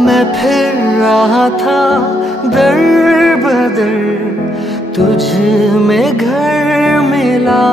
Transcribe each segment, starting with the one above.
मैं फिर रहा था दर बदर, तुझ में घर मिला।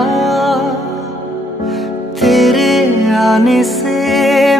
तेरे आने से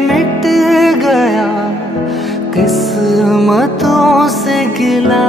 मिट गया, किस्मतों से गिला।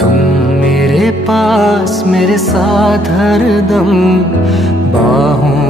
तुम मेरे पास मेरे साथ हर दम, बाहों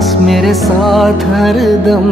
पास मेरे साथ हर दम,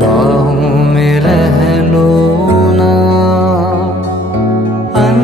बाहों में रह लो ना। अन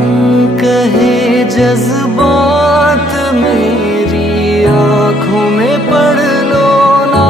कहे जज्बात मेरी आँखों में पढ़ लो ना।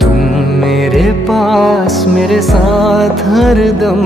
तुम मेरे पास, मेरे साथ हर दम,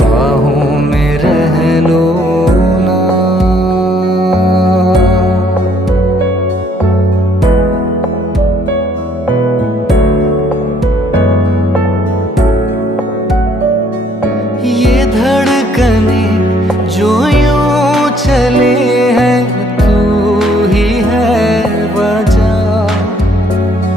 बाहों में रह लो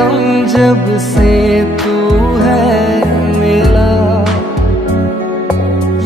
जख्म जब से तू है मिला।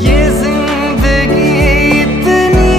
ये ज़िंदगी इतनी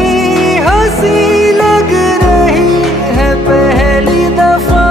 हँसी लग रही है पहली दफ़ा।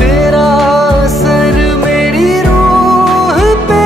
तेरा असर मेरी रूह पे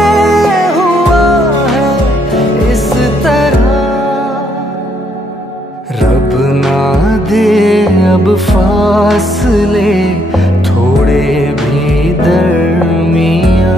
हुआ है इस तरह। रब ना दे अब फासले थोड़े भी दरमिया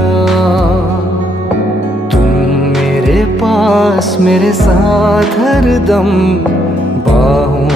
तुम मेरे पास मेरे साथ हर दम बाहों